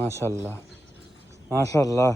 মাশাল্লাহ মাশাল্লাহ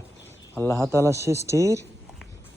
আল্লাহ তালা সৃষ্টির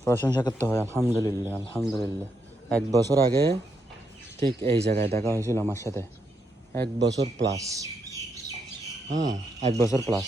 প্রশংসা করতে হয়, আলহামদুলিল্লাহ আলহামদুলিল্লাহ। এক বছর আগে ঠিক এই জায়গায় দেখা হয়েছিল আমার সাথে। এক বছর প্লাস হ্যাঁ এক বছর প্লাস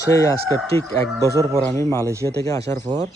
সেই আজকে ঠিক এক বছর পর আমি মালয়েশিয়া থেকে আসার পর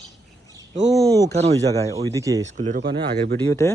ও ওখানে ওই জায়গায়, ওইদিকে স্কুলের ওখানে আগের ভিডিওতে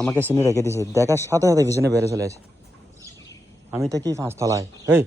আমাকে চিনে রেখে দিয়েছে দেখার সাথে সাথে পিছনে বেড়ে চলে আসে। আমি তো কি পাঁচতলায়? হেই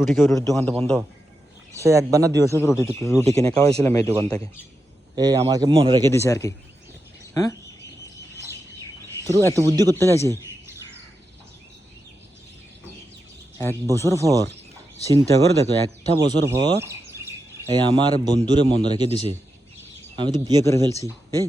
রুটি কেউ রুটির দোকান তো বন্ধ। সে একবার না দিও শুধু রুটি রুটি কিনে খাওয়াইছিলাম এই দোকান থেকে। এই আমাকে মনে রেখে দিছে আর কি হ্যাঁ? তোর এত বুদ্ধি করতে গেছে? এক বছর পর, চিন্তা করে দেখো, একটা বছর পর এই আমার বন্ধুরে মনে রেখে দিছে। আমি তো বিয়ে করে ফেলছি। এই,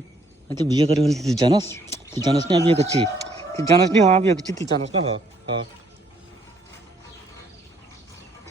আমি তো বিয়ে করে ফেলছি, তুই জানাস? তুই জানাস না বিয়ে করছি? তুই জানাস নি? হ্যাঁ বিয়ে করছি। তুই জানাস না? হ্যাঁ হ্যাঁ।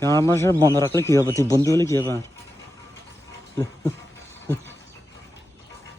আমার সাথে বন্ধ রাখলে কী হবে? তুই বন্ধু হলে কী হবে?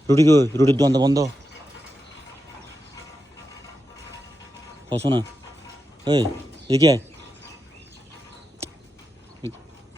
রুটি কই? রুটির দোকানটা বন্ধ। বসো না। এই, এদিকে আয়।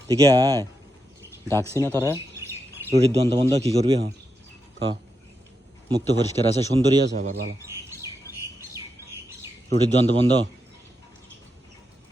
এদিকে আয়। ডাকছি না তোরা। রুটির দোকানটা বন্ধ, কী করবি হ্যাঁ ক। মুক্ত পরিষ্কার আছে, সুন্দরী আছে আবার ভালো রুটির দোকানটা বন্ধ।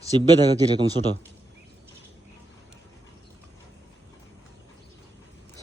শিববে দেখো কীরকম ছোটো।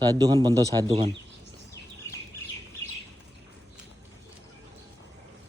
চায়ের দোকান বন্ধ চায়ের দোকান।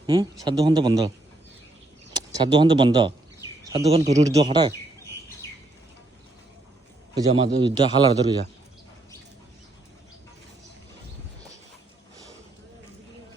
হুম? সার দোকান তো বন্ধ। সার দোকান তো বন্ধ। সার দোকান রুটির দোকান ওই যে আমাদের হালার যা।